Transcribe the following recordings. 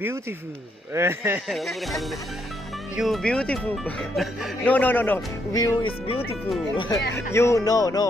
beautiful เออพูดให้เขารู้เลย you beautiful no no no no view is beautiful you no no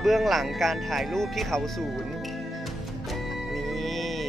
เบื้องหลังการถ่ายรูปที่เขาศูนย์นี่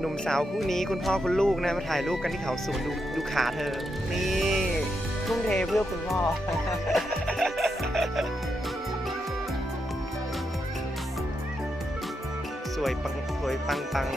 หนุ่มสาวคู่นี้คุณพ่อคุณลูกนะมาถ่ายรูปกันที่เขาศูนย์ดูดูขาเธอ นี่ ทุ่มเทเพื่อคุณพ่อ สวยปังสวยปังปัง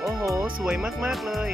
โอ้โห สวยมากๆเลย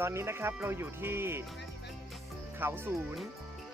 ตอนนี้นะครับเราอยู่ที่เขาศูนย์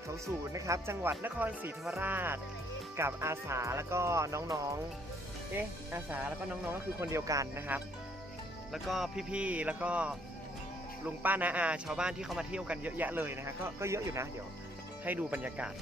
เขาศูนย์นะครับ จังหวัดนครศรีธรรมราช กับอาสาแล้วก็น้องๆ เอ๊ะอาสาแล้วก็น้องๆก็คือคนเดียวกันนะครับ แล้วก็พี่ๆ แล้วก็ลุงป้านาอา ชาวบ้านที่เขามาเที่ยวกันเยอะแยะเลยนะฮะก็ก็เยอะอยู่นะ เดี๋ยวให้ดูบรรยากาศ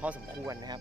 พอสมควรนะครับ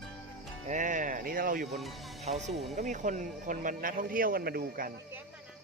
เออนี่ถ้าเราอยู่บนเขาศูนย์ก็มีคนคนมานักท่องเที่ยวกันมาดูกัน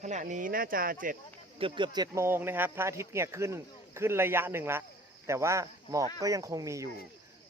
ขณะนี้น่าจะเจ็ดเกือบเกือบเจ็ดโมงนะครับพระอาทิตย์เนี่ยขึ้นขึ้นระยะหนึ่งละ แต่ว่าหมอกก็ยังคงมีอยู่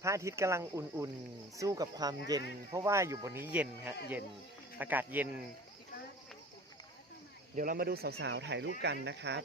พระอาทิตย์กำลังอุ่นๆ สู้กับความเย็น เพราะว่าอยู่บนนี้เย็นฮะเย็นอากาศเย็น เดี๋ยวเรามาดูสาวๆถ่ายรูปกันนะครับ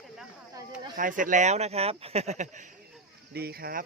ถ่ายเสร็จแล้วนะครับ ดีครับ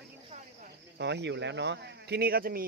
อ๋อหิวแล้วเนาะที่นี่ก็จะมี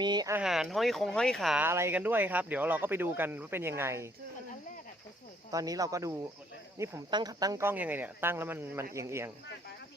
มีอาหารห้อยคงห้อยขาอะไรกันด้วยครับ เดี๋ยวเราก็ไปดูกันว่าเป็นยังไง ตอนนี้เราก็ดูนี่ผมตั้งตั้งกล้องยังไงเนี่ย ตั้งแล้วมันมันเอียงเอียง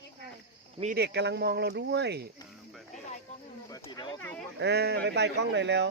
ๆมีเด็กกำลังมองเราด้วยเออบายบายกล้องหน่อยเร็ว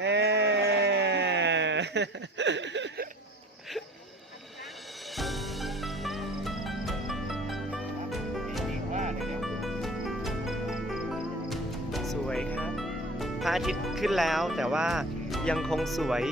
เออ วยครับพระอาทิตย์ขึ้นแล้วแต่ว่ายังคงสวย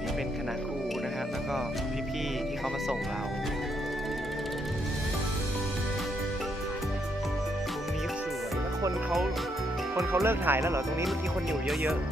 นี่เป็นคณะครูนะครับ แล้วก็พี่ๆที่เขามาส่งเรามุมนี้สวยแล้วคนเขาคนเขาเลิกถ่ายแล้วเหรอตรงนี้เมื่อกี้คนอยู่เยอะๆ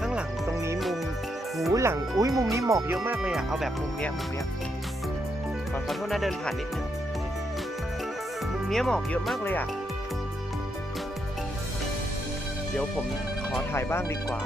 ข้างหลังตรงนี้มุมหูหลัง อุ้ยมุมนี้หมอกเยอะมากเลยอะเอาแบบมุมเนี้ยมุมเนี้ยขอขอโทษนะเดินผ่านนิดนึง มุมเนี้ยหมอกเยอะมากเลยอะ เดี๋ยวผมขอถ่ายบ้างดีกว่า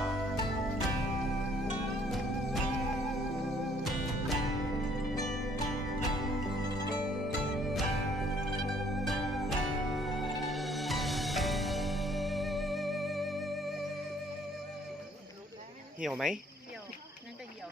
เหี่ยวไหมเหี่ยวนั่นก็เหี่ยว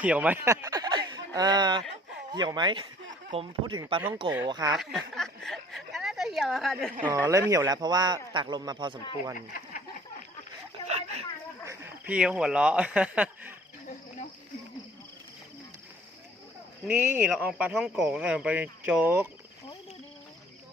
เหี่ยวไหมเอ่อเหี่ยวไหม ผมพูดถึงปลาท่องโกครับก็น่าจะเหี่ยวอะค่ะดูอ๋อเริ่มเหี่ยวแล้วเพราะว่าตากลมมาพอสมควร พี่เขาหัวเราะ นี่เราเอาปลาท่องโกใส่ไปในโจ๊ก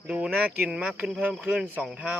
ดูน่ากินมากขึ้นเพิ่มขึ้นสองเท่า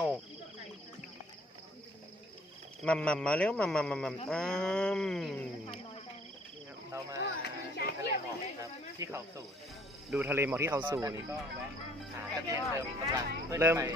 มัมมัมมาเร็วมัมมัมมัมมัมอ้ามเรามาดูทะเลหมอกครับที่เขาสูนดูทะเลหมอกที่เขาสูนก็แวะหาตะเกียงเติมกำลังพื่อเริ่มจะไป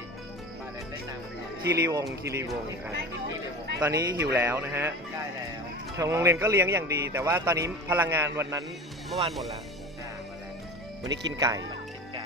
มาเล่นเล่นน้ำกันต่อคีรีวงศ์คีรีวงศ์ครับที่เรือวงตอนนี้หิวแล้วนะฮะได้แล้วทางโรงเรียนก็เลี้ยงอย่างดี แต่ว่าตอนนี้พลังงานวันนั้นเมื่อวานหมดแล้วอ่ามาแล้ววันนี้กินไก่มันกินไก่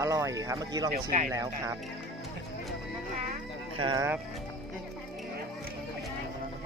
อร่อยครับ เมื่อกี้ลองชิมแล้วครับ ครับ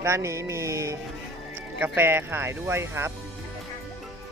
ด้านนี้มีกาแฟขายด้วยครับ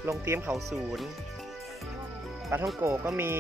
ลงเตรียมเขาศูนย์ปลาท่องโกก็มี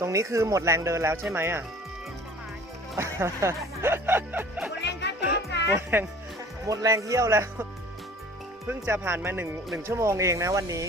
ตรงนี้คือหมดแรงเดินแล้วใช่ไหมอะ หมดแรงหมดแรงเที่ยวแล้ว เพิ่งจะผ่านมาหนึ่งหนึ่งชั่วโมงเองนะวันนี้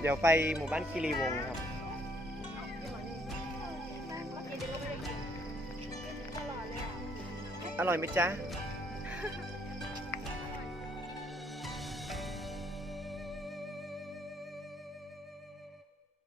เดี๋ยวไปหมู่บ้านคีรีวงศ์ครับ อร่อยไหมจ๊ะ